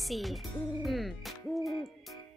see. Hmm.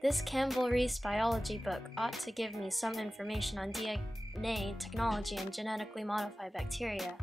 This Campbell Reece biology book ought to give me some information on DNA technology and genetically modified bacteria.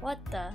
What the?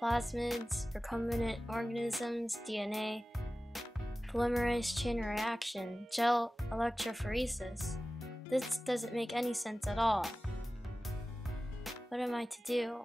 Plasmids, recombinant organisms, DNA, polymerase chain reaction, gel electrophoresis. This doesn't make any sense at all. What am I to do?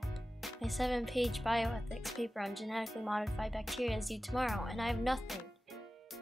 My seven page bioethics paper on genetically modified bacteria is due tomorrow, and I have nothing.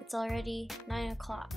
It's already 9 o'clock.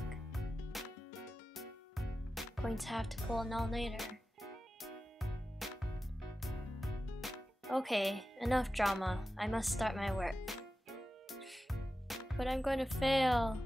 Going to have to pull an all nighter. Okay, enough drama. I must start my work. But I'm going to fail.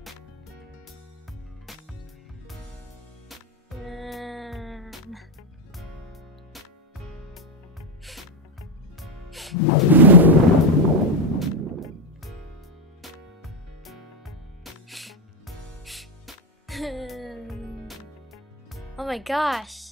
oh my gosh.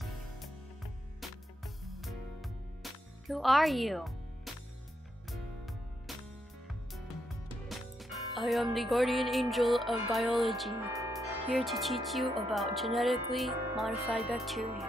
Who are you? I am the guardian angel of biology, here to teach you about genetically modified bacteria.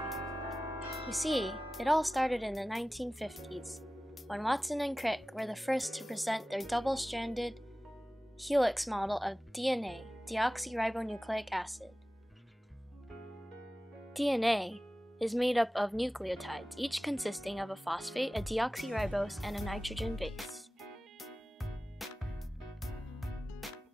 You see, it all started in the 1950s, when Watson and Crick were the first to present their double-stranded helix model of DNA, deoxyribonucleic acid. DNA is made up of nucleotides, each consisting of a phosphate, a deoxyribose, and a nitrogen base.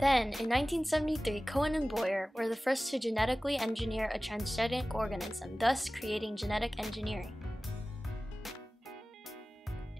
Then, in 1973, Cohen and Boyer were the first to genetically engineer a transgenic organism, thus creating genetic engineering.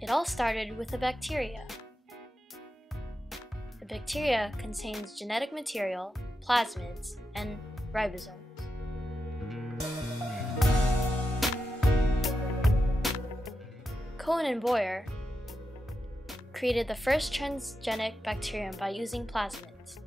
It all started with a bacteria. The bacteria contains genetic material, plasmids, and ribosomes. Cohen and Boyer created the first transgenic bacterium by using plasmids.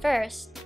First,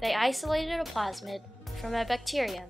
they isolated a plasmid from a bacterium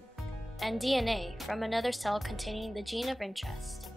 and DNA from another cell containing the gene of interest.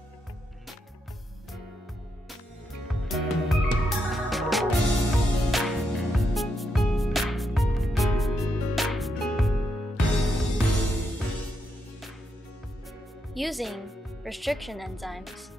Using restriction enzymes,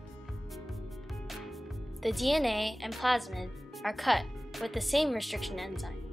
the DNA and plasmid are cut with the same restriction enzyme.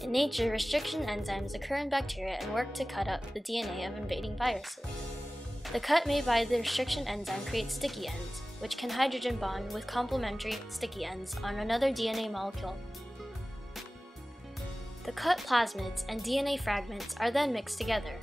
In nature, restriction enzymes occur in bacteria and work to cut up the DNA of invading viruses. The cut made by the restriction enzyme creates sticky ends, which can hydrogen bond with complementary sticky ends on another DNA molecule. The cut plasmids and DNA fragments are then mixed together,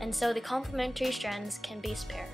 and so the complementary strands can base pair.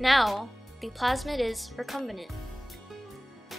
Now, the plasmid is recombinant.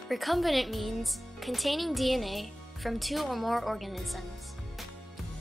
Recombinant means containing DNA from two or more organisms.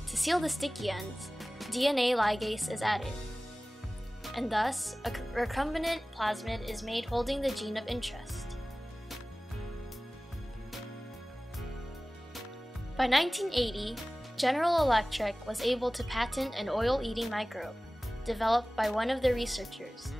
To seal the sticky ends, DNA ligase is added, and thus a recombinant plasmid is made holding the gene of interest. By 1980, General Electric was able to patent an oil-eating microbe, developed by one of the researchers.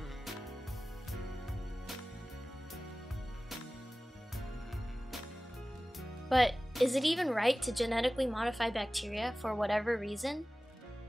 But is it even right to genetically modify bacteria for whatever reason?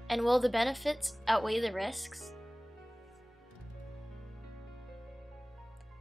And will the benefits outweigh the risks?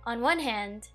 On one hand,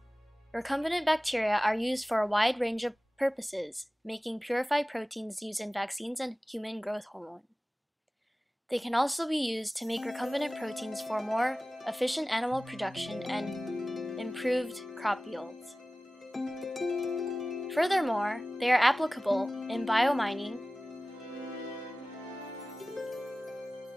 recombinant bacteria are used for a wide range of purposes, making purified proteins used in vaccines and human growth hormone. They can also be used to make recombinant proteins for more efficient animal production and improved crop yields. Furthermore, they are applicable in biomining,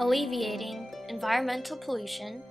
alleviating environmental pollution,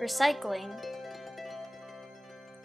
recycling,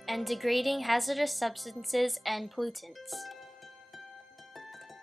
and degrading hazardous substances and pollutants.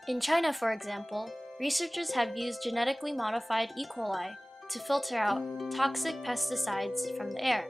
In China, for example, researchers have used genetically modified E. coli to filter out toxic pesticides from the air.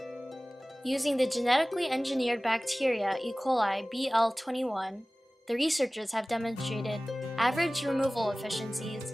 Using the genetically engineered bacteria E. coli BL21, the researchers have demonstrated average removal efficiencies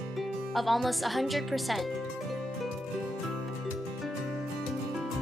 of almost 100%.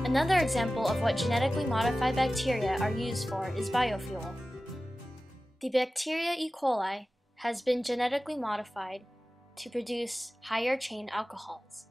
Another example of what genetically modified bacteria are used for is biofuel. The bacteria E. coli has been genetically modified to produce higher chain alcohols.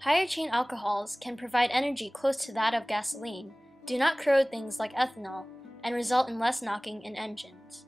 Higher chain alcohols can provide energy close to that of gasoline, do not corrode things like ethanol, and result in less knocking in engines.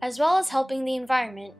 As well as helping the environment,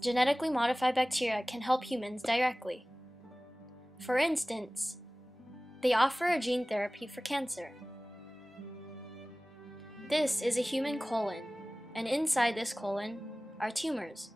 genetically modified bacteria can help humans directly. For instance, they offer a gene therapy for cancer. This is a human colon, and inside this colon are tumors.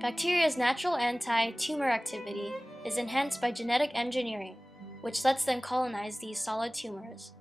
Bacteria's natural anti-tumor activity is enhanced by genetic engineering, which lets them colonize these solid tumors.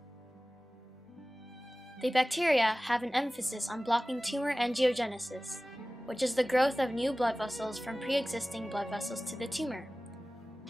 The bacteria have an emphasis on blocking tumor angiogenesis, which is the growth of new blood vessels from pre-existing blood vessels to the tumor.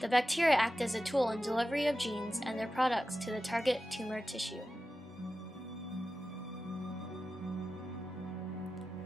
The bacteria act as a tool in delivery of genes and their products to the target tumor tissue.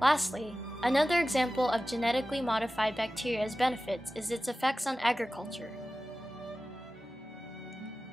Lastly, another example of genetically modified bacteria's benefits is its effects on agriculture.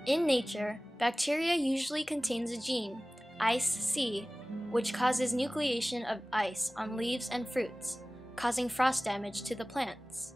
In nature, bacteria usually contains a gene, ICE-C, which causes nucleation of ice on leaves and fruits, causing frost damage to the plants.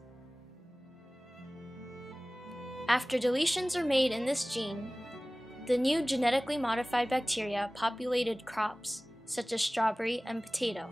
After deletions are made in this gene, the new genetically modified bacteria populated crops, such as strawberry and potato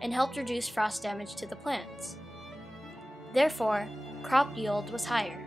and helped reduce frost damage to the plants. Therefore, crop yield was higher.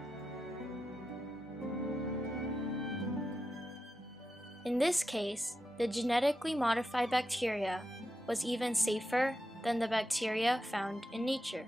In this case, the genetically modified bacteria was even safer than the bacteria found in nature.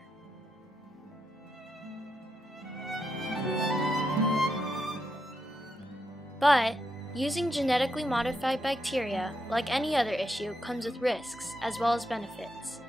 But Using genetically modified bacteria, like any other issue, comes with risks as well as benefits.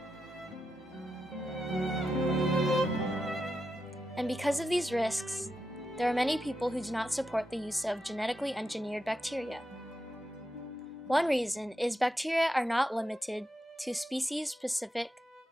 And because of these risks, there are many people who do not support the use of genetically engineered bacteria. One reason is bacteria are not limited to species-specific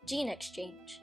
gene exchange.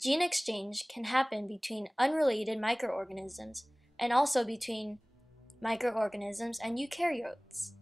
Gene exchange can happen between unrelated microorganisms and also between microorganisms, and eukaryotes.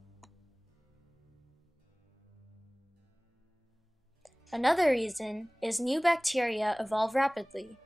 Another reason is new bacteria evolve rapidly,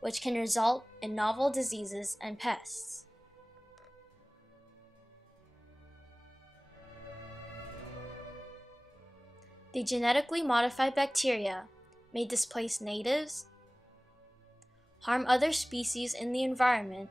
which can result in novel diseases and pests. The genetically modified bacteria may displace natives, harm other species in the environment,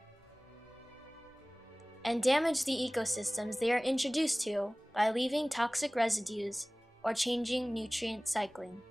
and damage the ecosystems they are introduced to by leaving toxic residues or changing nutrient cycling.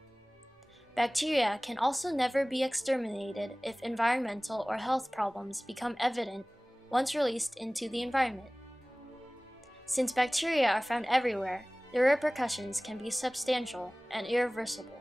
Bacteria can also never be exterminated if environmental or health problems become evident once released into the environment. Since bacteria are found everywhere, their repercussions can be substantial and irreversible.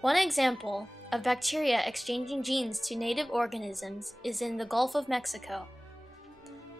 One example of bacteria exchanging genes to native organisms is in the Gulf of Mexico.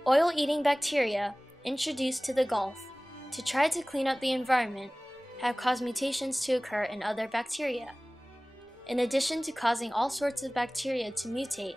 Oil-eating bacteria introduced to the Gulf to try to clean up the environment have caused mutations to occur in other bacteria. In addition to causing all sorts of bacteria to mutate,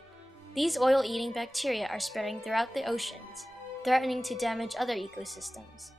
these oil-eating bacteria are spreading throughout the oceans, threatening to damage other ecosystems.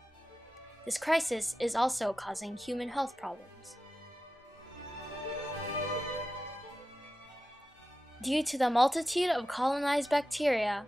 This crisis is also causing human health problems. Due to the multitude of colonized bacteria,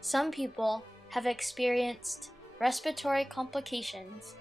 some people have experienced respiratory complications,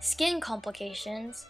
skin complications,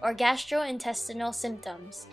or gastrointestinal symptoms.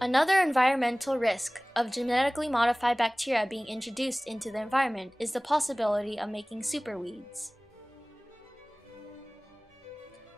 Another environmental risk of genetically modified bacteria being introduced into the environment is the possibility of making superweeds.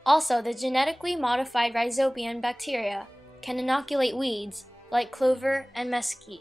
Also, the genetically modified rhizobium bacteria can inoculate weeds like clover and mesquite.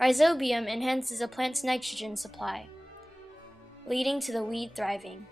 Rhizobium enhances a plant's nitrogen supply, leading to the weed thriving.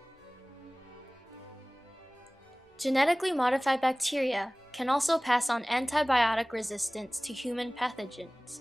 Genetically modified bacteria can also pass on antibiotic resistance to human pathogens.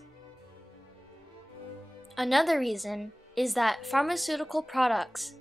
Another reason is that pharmaceutical products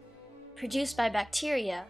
produced by bacteria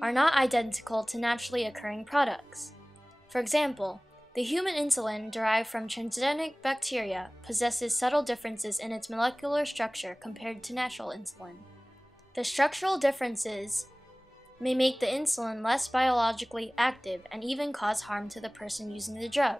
are not identical to naturally occurring products. For example, the human insulin derived from transgenic bacteria possesses subtle differences in its molecular structure compared to natural insulin. The structural differences may make the insulin less biologically active and even cause harm to the person using the drug.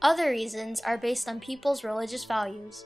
Other reasons are based on people's religious values.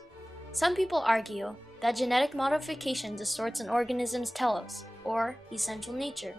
Some people argue that genetic modification distorts an organism's telos, or essential nature.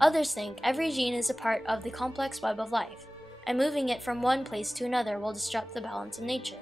Others think every gene is a part of the complex web of life, and moving it from one place to another will disrupt the balance of nature.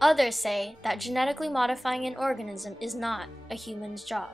Others say that genetically modifying an organism is not a human's job.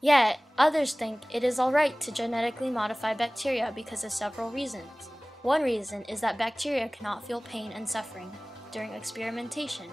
Yet, others think it is alright to genetically modify bacteria because of several reasons. One reason is that bacteria cannot feel pain and suffering during experimentation.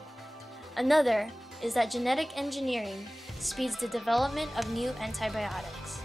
Another is that genetic engineering speeds the development of new antibiotics.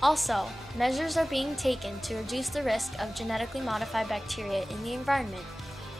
Also, measures are being taken to reduce the risk of genetically modified bacteria in the environment.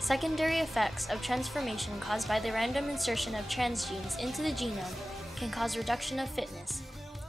Secondary effects of transformation caused by the random insertion of transgenes into the genome can cause reduction of fitness,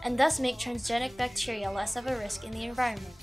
and thus make transgenic bacteria less of a risk in the environment.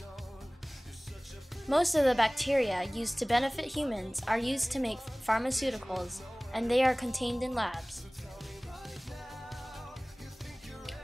Most of the bacteria used to benefit humans are used to make pharmaceuticals, and they are contained in labs.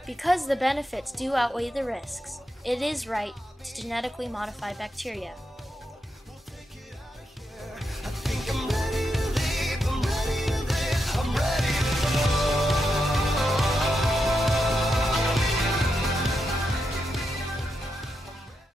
Because the benefits do outweigh the risks, it is right to genetically modify bacteria.